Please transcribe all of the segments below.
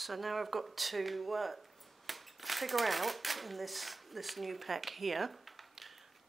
So now I've got to uh, figure out in this, this new pack here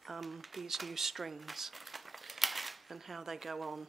um, these new strings and how they go on.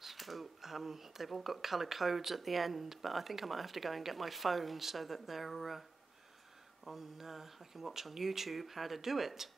So um, they've all got colour codes at the end, but I think I might have to go and get my phone so that they're uh, on. Uh, I can watch on YouTube how to do it.